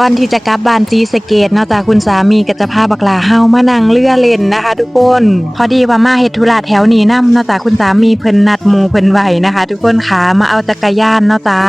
ก่อนที่จะกลับบ้านจีสเกตเนาะจากคุณสามีก็จะพาบักลาเฮามานั่งเรือเล่นนะคะ ทุกคน พอดีว่ามาเฮ็ดธุระแถวนี้นำเนาะจากคุณสามีเพิ่นนัดหมูเพิ่นไว้นะคะ ทุกคนขามาเอาจักรยานเนาะจ้า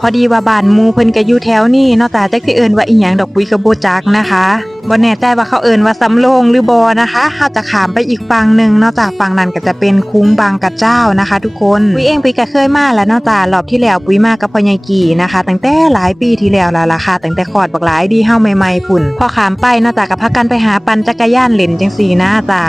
พอดีว่าบ้านหมูเพิ่นก็อยู่แถวนี้เนาะจ้าจักสิเอิ้นว่าอีหยังดอกปุยกระโบจักนะคะบ่แน่ใจว่าเขาเอิ้นว่าสำโรงหรือบ่นะคะเฮาจะขามไปอีกฝั่งหนึงเนาะจากฝั่งนั้นก็จะเป็นคุ้งบางกระเจ้านะคะ ทุกคนปุยเองปุยก็เคยมาแล้วเนาะจ้ารอบที่แล้วปุยมากับพ่อใหญ่กี่นะคะตั้งแต่หลายปีที่แล้วแล้วล่ะค่ะตั้งแต่คลอดบักหลายดีเฮาใหม่ๆพุ่นพอขามไปนาะจ้าก็พากันไปหาปั่นจักรยานเล่นจังซี่นะจ้า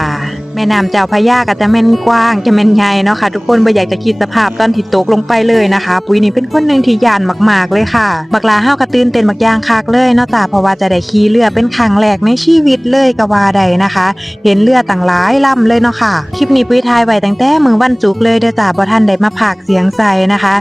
แม่น้ำเจ้าพระยาก็จะแม่นกว้างจะแม่นใหญ่เนาะค่ะทุกคนบ่อยากจะคิดสภาพตอนที่ตกลงไปเลยนะคะ ปุยนี่เป็นคนหนึ่งที่ยานมาก ๆเลยค่ะ บักลาเฮาก็ตื่นเต้นบักย่างคักเลยเนาะจ้าเพราะว่าจะได้ขี่เรือเป็นครั้งแรกในชีวิตเลยกว่าได้นะคะ เห็นเรือต่างหลายลำเลยเนาะค่ะคลิปนี้ปุ้ยทายไว้ตั้งแต่มือวันจุกเลยเด้อจ้าบ่ทันได้มาพากเสียงใส่นะคะ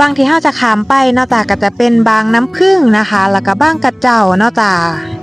บางที่เฮาจะขามไปเนาะจ้าก็จะเป็นบางน้ำพึ่งนะคะ แล้วก็บ้างกระเจ้าเนาะจ้า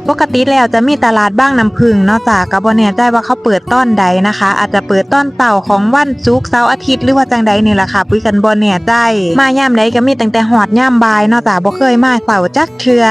ปกติแล้วจะมีตลาดบ้างน้ำพึ่งเนาะจ้าก็บ่แน่ใจว่าเขาเปิดต้อนใดนะคะ อาจจะเปิดต้อนเต่าของวันศุกร์เสาร์อาทิตย์หรือว่าจังใดนี่แหละค่ะปุ้ยกันบ่แน่ใจมายามใดก็มีตั้งแต่หอดยามบ่ายเนาะจ้าบ่เคยมาเสาร์จักเทือ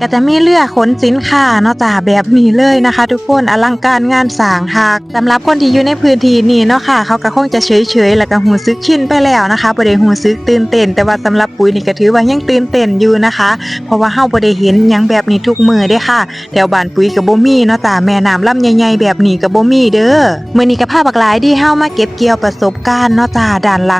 ก็จะมีเรือกขนสินค้าเนาะจ้าแบบนี้เลยนะคะ ทุกคนอลังการงานสร้างหักสำหรับคนที่อยู่ในพื้นที่นี้เนาะค่ะ เขาก็คงจะเฉยๆแล้วก็หูซึกชินไปแล้วนะคะบ่ได้หูซึกตื่นเต้นแต่ว่าสำหรับปุ๋ยนี่ก็ถือว่ายังตื่นเต้นอยู่นะคะ เพราะว่าเฮาบ่ได้เห็นยังแบบนี้ทุกมือเด้ค่ะแถวบ้านปุ๋ยก็บ่มีเนาะจ้าแม่น้ำลำใหญ่ๆแบบนี้ก็บ่มีเด้อมื้อนี้ก็พาบักหลายที่เฮามาเก็บเกี่ยวประสบการณ์เนาะจ้าด้านหลั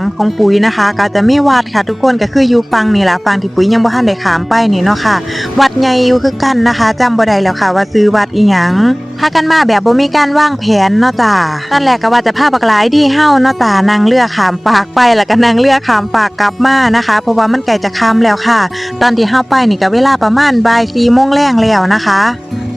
งของปุ๋ยนะคะ ก็จะมีวัดค่ะ ทุกคนก็คืออยู่ฝั่งนี่ล่ะฝั่งที่ปุ๋ยยังบ่ทันได้ขามไปนี่เนาะค่ะวัดใหญ่อยู่คือกันนะคะจำบ่ได้แล้วค่ะว่าซื้อวัดอีหยังพากันมาแบบบ่มีการวางแผนเนาะจ้าตอนแรกก็ว่าจะพาบักหลายดีเฮาเนาะจ้านั่งเรือขามปากไปแล้วก็นั่งเรือขามปากกลับมานะคะ เพราะว่ามันใกล้จะค่ำแล้วค่ะ ตอนที่เฮาไปนี่ก็เวลาประมาณบ่าย4โมงแรงแล้วนะคะ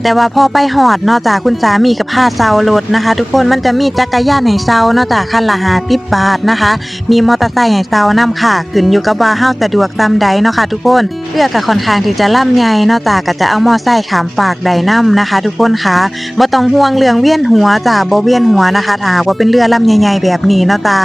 แต่ว่าพอไปหอดเนอกจากคุณสามีกับผ้าเซารถนะคะ ทุกคนมันจะมีจักรยานให้เซาเนอกจากคันละหาติบบาทนะคะ มีมอเตอร์ไซค์ให้เซานํค่ะขึ้นอยู่กับว่าเฮาสะดวกตามใดเนาะค่ะ ทุกคนเรือกับค่อนข้างที่จะล่ำใหญ่เนอกจากก็จะเอามอไซค์ขามฝากใดนํนะคะ ทุกคนคะบ่ต้องห่วงเรื่องเวียนหัวจ้าบ่เวียนหัวนะคะถ้าหากว่าเป็นเรือล่ำใหญ่ๆแบบนี้เนาะจ้า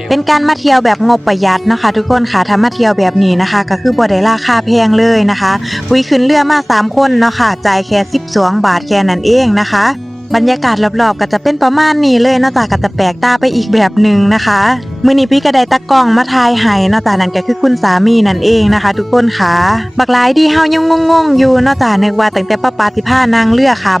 เป็นการมาเที่ยวแบบงบประหยัดนะคะ ทุกคนค่ะถ้ามาเที่ยวแบบนี้นะคะ ก็คือบ่ได้ราคาแพงเลยนะคะปุ้ยขึ้นเรือมา3คนเนาะค่ะจ่ายแค่12 บาทแค่นั้นเองนะคะ บรรยากาศรอบๆก็จะเป็นประมาณนี้เลยนอกจากก็จะแปลกตาไปอีกแบบหนึ่งนะคะมื้อนี้พี่ก็ได้ตะกล้องมาถ่ายให้เนอกจากนั้นก็คือคุณสามีนั่นเองนะคะ ทุกคนค่ะ บักหลายที่เฮายังงงๆอยู่เนอกจากนึกว่าตั้งแต่ป้าปาสิพานางเรือกขาม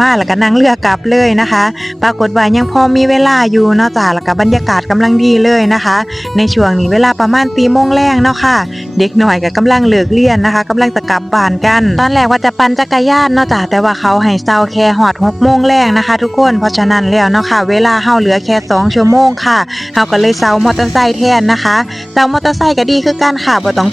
มาแล้วก็นางเรือกกลับเลยนะคะ ปรากฏว่ายังพอมีเวลาอยู่เนอกจากแล้วก็บรรยากาศกำลังดีเลยนะคะ ในช่วงนี้เวลาประมาณตีโมงแรงเนาะค่ะ เด็กหน่อยก็กำลังเลิกเรียนนะคะกำลังจะกลับบ้านกัน ตอนแรกว่าจะปั่นจักรยานเนาะจ้ะแต่ว่าเขาให้เซาแค่หอด6โมงแรงนะคะ ทุกคนเพราะฉะนั้นแล้วเนาะค่ะ เวลาเฮาเหลือแค่2ชั่วโมงค่ะเฮาก็เลยเซามอตอร์ไซค์แทนนะคะเซามอเตอร์ไซค์ก็ดีคือกันค่ะบ่ต้อง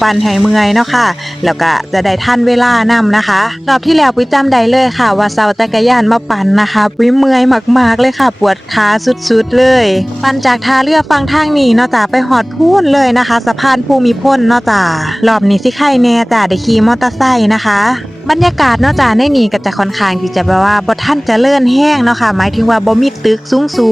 ปั่นให้เมื่อยเนาะค่ะ แล้วก็จะได้ทันเวลานำนะคะ รอบที่แล้วปุ้ยจำได้เลยค่ะ ว่าเซาจักรยานมาปั่นนะคะปุ้ยเมื่อยมากๆเลยค่ะ ปวดขาสุดๆเลย ปั่นจากท่าเรือฟังทางนี้เนาะจ้ะไปหอดพูนเลยนะคะสะพานภูมิพลเนาะจ้ะรอบนี้สิใครแน่จ้ะได้ขี่มอเตอร์ไซค์นะคะ บรรยากาศเนาะจ้ะในนี่ก็จะค่อนข้างที่จะแบบว่าบ่ท่านจะเลื่อนแห้งเนาะค่ะหมายถึงว่าบ่มีตึกสู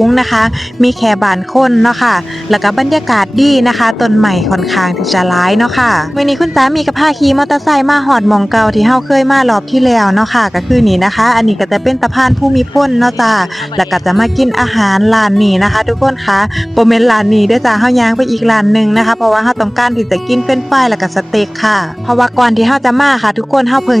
งๆนะคะ มีแค่บ้านคนเนาะค่ะ แล้วก็บรรยากาศดีนะคะต้นใหม่ค่อนข้างที่จะร้ายเนาะค่ะวันนี้คุณสามีกับพาขี่มอเตอร์ไซค์มาหอดมองเก่าที่เฮาเคยมารอบที่แล้วเนาะค่ะ ก็คือนี่นะคะ อันนี้ก็จะเป็นสะพานภูมิพลเนาะจ้ะแล้วก็จะมากินอาหารร้านนี้นะคะ ทุกคนคะบ่แม่นร้านนี้ด้อจ้ะเฮายางไปอีกร้านหนึ่งนะคะ เพราะว่าเฮาต้องการที่จะกินเฟรนฟรายแล้วก็สเต็กค่ะเพราะว่าก่อนที่เฮาจะมาค่ะ ทุกคนเฮาเพิ่ง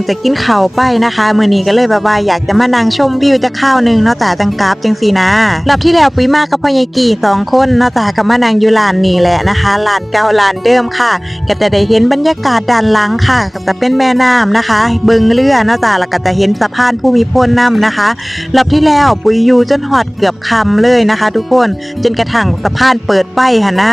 จะกินเขาไปนะคะ มือนี้ก็เลยแบบว่าอยากจะมานั่งชมวิวจะข้าวหนึงนาะจ้ะจังกราฟจังสีนะรอบที่แล้วปุ้ยมากกับพ่อใหญ่กี่สองคนนาะจ้ะก็มานั่งอยู่ร้านนี้แหละนะคะร้านเก่าร้านเดิมค่ะ ก็จะได้เห็นบรรยากาศด้านหลังค่ะก็จะเป็นแม่น้ำนะคะ เบิงเรือนาะจ้ะแล้วก็จะเห็นสะพานภูมิพลน้ำนะคะรอบที่แล้วปุยอยู่จนหอดเกือบคำเลยนะคะ ทุกคนจนกระทั่งสะพานเปิดไปหันหน้า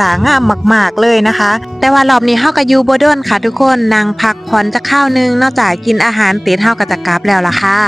จางามมาก ๆเลยนะคะ แต่ว่ารอบนี้เฮาก็อยู่บ่ดนค่ะ ทุกคนนั่งพักผ่อนจะข้าวหนึงนอกจากกินอาหารต็ดเฮาก็จะกลับแล้วล่ะค่ะ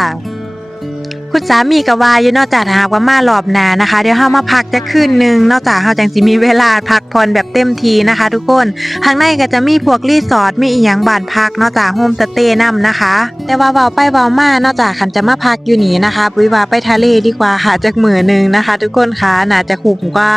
คุณสามีก็ว่าอยู่นอกจากหากว่ามารอบนานะคะ เดี๋ยวเฮามาพักจะคืนหนึ่งนอกจากเฮาจังสิมีเวลาพักผ่อนแบบเต็มทีนะคะ ทุกคนทางในก็จะมีพวกรีสอร์ทมีอีหยังบ้านพักนอกจากโฮมสเตย์นํนะคะ แต่ว่าเว้าไปเว้ามานอกจากคันจะมาพักอยู่นี่นะคะปุ้ยว่าไปทะเลดีกว่าค่ะจักมื้อหนึงนะคะ ทุกคนคะน่าจะคุ้มกว่า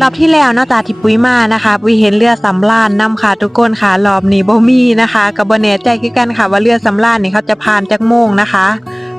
รอบที่แล้วเนาะจ้าที่ปุ้ยมานะคะปุ้ยเห็นเรือสำราญนำค่ะทุกคนค่ะรอบนี้บ่มีนะคะกับบแน่ใจคือกันค่ะว่าเรือสำราญนี่เขาจะผ่านจากโมงนะคะ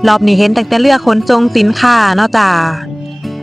รอบนี้เห็นแต่แต่เรือขนจงสินค้าเนาะจ้า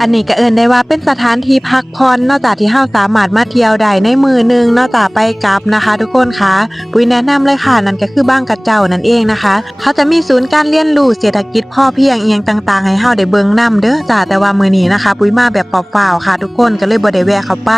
อันนี้ก็เอินได้ว่าเป็นสถานที่พักผ่อนนอกจากที่เฮาสามารถมาเที่ยวได้ในมือหนึงนอกจากไปกลับนะคะ ทุกคนคะปุ้ยแนะนำเลยค่ะนั่นก็คือบ้างกระเจ้านั่นเองนะคะ เขาจะมีศูนย์การเรียนรู้เศรษฐกิจพ่อเพียงเอียงต่างๆ ให้เฮาได้เบิ่งนํเด้อจ้าแต่ว่ามือนี้นะคะ ปุ้ยมาแบบเปล่าๆค่ะ ทุกคนก็เลยบ่ได้แวะเข้าไป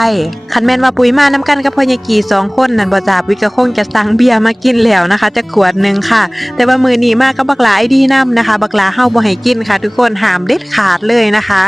คันแม่นว่าปุ้ยมานํกันกับพ่อยากีสองคนนั่นบ่จ้าปุ้ยก็คงจะสั่งเบียร์มากินแล้วนะคะ จะขวดหนึงค่ะ แต่ว่ามือนี้มากับบักหลายดีนํนะคะ บักหลาเฮาบ่ให้กินค่ะ ทุกคนห้ามเด็ดขาดเลยนะคะ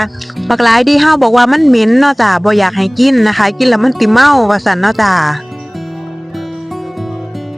บักหลายดีเฮาบอกว่ามันเหม็นเนาะจ้าบ่อยากให้กินนะคะ กินแล้วมันติเมาว่าซั่นเนาะจ้า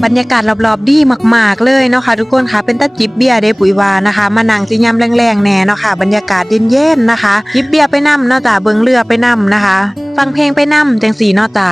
บรรยากาศรอบๆดีมากๆเลยเนาะค่ะทุกคนค่ะเป็นตาจิบเบียร์ได้ปุ๋ยวานะคะ มานั่งสิยำแรงๆแน่เนาะค่ะบรรยากาศเย็นๆนะคะ จิบเบียร์ไปนํเนาะจ้าเบิงเรือไปนํนะคะ ฟังเพลงไปนํจังสีเนาะจ้า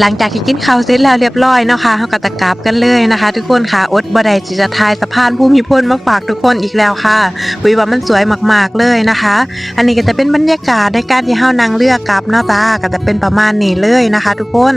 หลังจากที่กินข้าวเสร็จแล้วเรียบร้อยเนาะค่ะเฮาก็ตะกลับกันเลยนะคะ ทุกคนค่ะอดบ่ได้จิจะทายสะพานภูมิพลมาฝากทุกคนอีกแล้วค่ะปุ๋ยว่ามันสวยมากๆเลยนะคะ อันนี้ก็จะเป็นบรรยากาศในการที่เฮานั่งเรือกลับเนาะจ้าก็จะเป็นประมาณนี้เลยนะคะ ทุกคน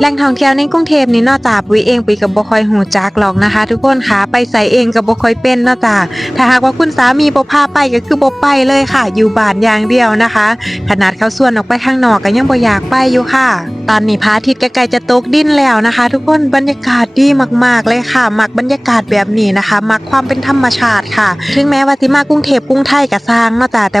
แหล่งท่องเที่ยวในกรุงเทพนี่นอกจากปุ้ยเองปุยกับบ่คอยหูจักหรอกนะคะ ทุกคนค่ะไปใส่เองกับบ่คอยเป็นนอกจากถ้าหากว่าคุณสามีบ่พาไปก็คือบ่ไปเลยค่ะ อยู่บ้านอย่างเดียวนะคะ ขนาดเขาส่วนออกไปข้างนอกก็ยังบ่อยากไปอยู่ค่ะ ตอนนี้พระอาทิตย์ใกล้จะตกดินแล้วนะคะ ทุกคนบรรยากาศดีมากๆเลยค่ะ มักบรรยากาศแบบนี้นะคะมักความเป็นธรรมชาติค่ะ ถึงแม้ว่าสิมากรุงเทพกรุงไทยก็สร้างนาะจ้ะแต่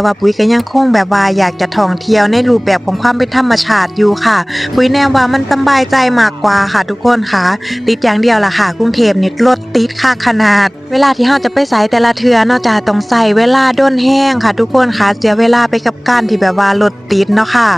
ว่าปุ้ยก็ยังคงแบบว่าอยากจะท่องเที่ยวในรูปแบบของความเป็นธรรมชาติอยู่ค่ะ ปุ้ยแน่ว่ามันสบายใจมากกว่าค่ะทุกคนค่ะ ติดอย่างเดียวล่ะค่ะกรุงเทพนี่รถติดค่าขนาด เวลาที่เราจะไปไสแต่ละเทือนอกจากต้องใส่เวลาด้นแห้งค่ะ ทุกคนค่ะเสียเวลาไปกับการที่แบบว่ารถติดเนาะค่ะ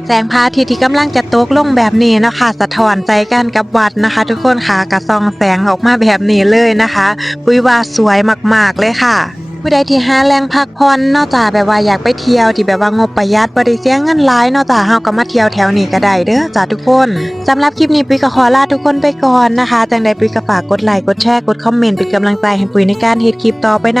แสงพระอาทิตย์ที่กำลังจะตกลงแบบนี้เนาะคะ สะท้อนใจกันกับวัดนะคะ ทุกคนค่ะกระซองแสงออกมาแบบนี้เลยนะคะปุยว่าสวยมากๆเลยค่ะ ผู้ใดที่หาแรงพักผ่อนนอกจากแบบว่าอยากไปเที่ยวที่แบบว่างบประหยัดบ่ได้เสียเงินหลายนอกจากเฮาก็มาเที่ยวแถวนี้ก็ได้เด้อจ้าทุกคนสำหรับคลิปนี้ปุ้ยก็ขอลาทุกคนไปก่อนนะคะจังใดปุ้ยก็ฝากกดไลค์กดแชร์กดคอมเมนต์เป็นกำลังใจให้ปุ้ยในการเฮ็ดคลิปต่อไปน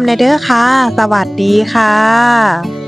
ำในเด้อค่ะ สวัสดีค่ะ